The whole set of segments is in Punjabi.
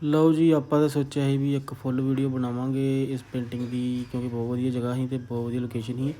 ਲਓ ਜੀ, ਆਪਾਂ ਤਾਂ ਸੋਚਿਆ ਸੀ ਵੀ ਇੱਕ ਫੁੱਲ ਵੀਡੀਓ ਬਣਾਵਾਂਗੇ ਇਸ ਪੇਂਟਿੰਗ ਦੀ, ਕਿਉਂਕਿ ਬਹੁਤ ਵਧੀਆ ਜਗ੍ਹਾ ਸੀ ਤੇ ਬਹੁਤ ਵਧੀਆ ਲੋਕੇਸ਼ਨ ਸੀ।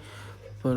ਪਰ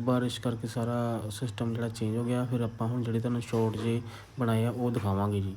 ਬਾਰਿਸ਼ ਕਰਕੇ ਸਾਰਾ ਸਿਸਟਮ ਜਿਹੜਾ ਚੇਂਜ ਹੋ ਗਿਆ, ਫਿਰ ਆਪਾਂ ਹੁਣ ਜਿਹੜੇ ਤੁਹਾਨੂੰ ਸ਼ਾਰਟ ਜੇ ਬਣਾਏ ਆ, ਉਹ ਦਿਖਾਵਾਂਗੇ ਜੀ।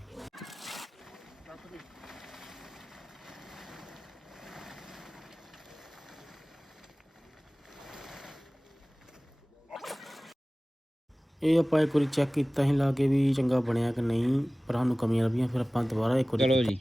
ਇਹ ਆਪਾਂ ਇੱਕ ਵਾਰੀ ਚੈੱਕ ਕੀਤਾ ਸੀ ਲਾ ਕੇ ਵੀ ਚੰਗਾ ਬਣਿਆ ਕਿ ਨਹੀਂ ਪਰ ਸਾਨੂੰ ਕਮੀਆਂ ਲੱਭੀਆਂ ਫਿਰ ਆਪਾਂ ਦੁਬਾਰਾ ਇੱਕ ਵਾਰੀ ਚਲੋ ਜੀ। ਜੇ।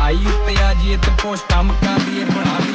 ਆਈ ਉੱਤੇ ਆ ਜੀ ਤੇ ਪੋਸਟਾਂ ਮੱਕਾਂ ਦੀ ਬਣਾ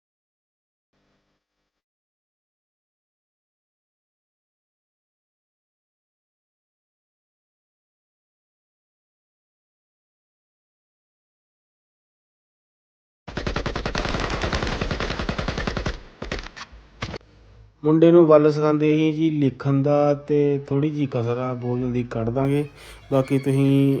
ਮੁੰਡੇ ਨੂੰ ਵੱਲ ਸਿਖਾਉਂਦੇ ਸੀ ਜੀ ਲਿਖਣ ਦਾ ਅਤੇ ਥੋੜ੍ਹੀ ਜਿਹੀ ਕਸਰ ਆ, ਬਹੁਤ ਜਲਦੀ ਕੱਢ ਦਾਂਗੇ। ਬਾਕੀ ਤੁਸੀਂ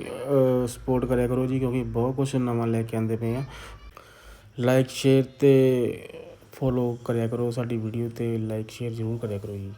ਸਪੋਰਟ ਕਰਿਆ ਕਰੋ ਜੀ ਕਿਉਂਕਿ ਬਹੁਤ ਕੁਝ ਨਵਾਂ ਲੈ ਕੇ ਆਉਂਦੇ ਪਏ ਆ। ਲਾਈਕ ਸ਼ੇਅਰ ਤੇ ਫੋਲੋ ਕਰਿਆ ਕਰੋ ਸਾਡੀ ਵੀਡੀਓ ਤੇ ਲਾਈਕ ਸ਼ੇਅਰ ਜ਼ਰੂਰ ਕਰਿਆ ਕਰੋ ਜੀ।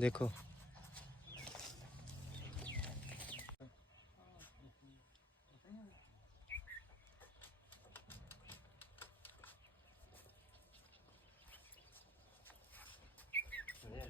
ਦੇਖੋ।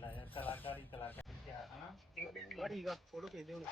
ਲਾਇਆ ਕਲਾਕਾਰੀ ਕਲਾਕਾਰੀ। ਕਿਹਾ ਹਨਾ ਠੀਕ ਆ ਫੋਟੋ ਖਿੱਚਦੇ ਹੁਣ।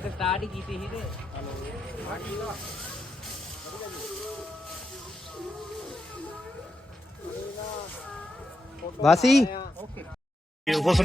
ਇਹ ਤਾਂ ਸਟਾਰਟ ਹੀ ਕੀਤੀ ਸੀ ਤੇ।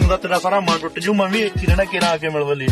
ਦਾ ਤੇਰਾ ਸਾਰਾ ਮਨ ਟੁੱਟ ਜੂ ਮੈਂ ਵੀ ਇੱਥੇ ਰਹਿਣਾ ਕਿਹੜਾ ਆ ਕੇ ਮਿਲ ਵਲੀ